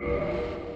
Lousy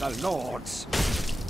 the lords!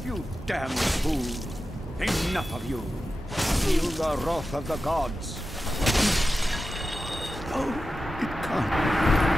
You damned fool! Enough of you! Feel the wrath of the gods! No, it can't.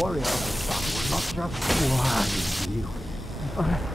Warrior will not just blind you.